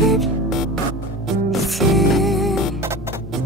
Contraceptive.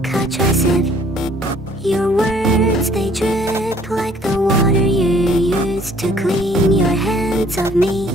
Contraceptive. Your words, they drip like the water you used to clean your hands of me.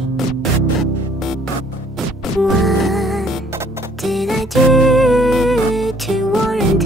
What did I do to warrant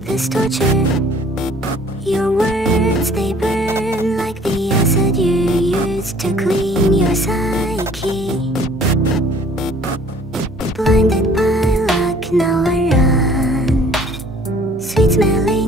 this torture? Your words, they burn like the acid you used to clean your side.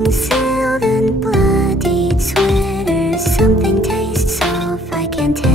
And bloodied sweaters. Something tastes off, I can tell.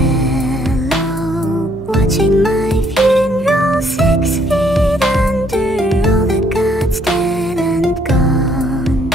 Watching my funeral six feet under all the gods dead and gone.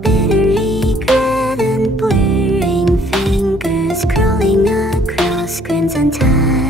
Bitter regret and blurring fingers crawling across crimson tile work.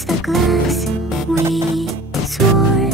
Across the glass. We swore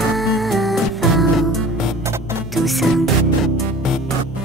a vow to some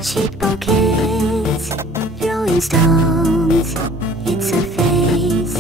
cheap bouquets, rolling stones. It's a phase.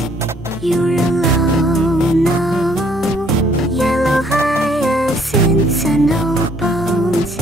You're alone. No yellow hyacinths and no bones.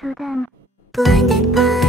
To them, blinded by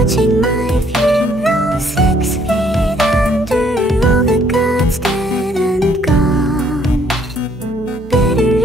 watching my funeral six feet under all the gods dead and gone. And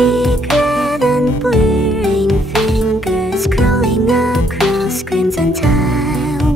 fingers crawling across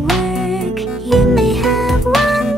work. You may have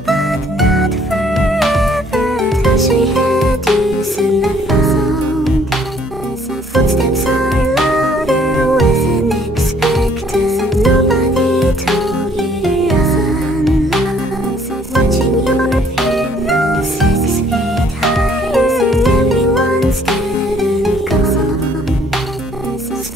but not forever.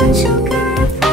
안녕 하.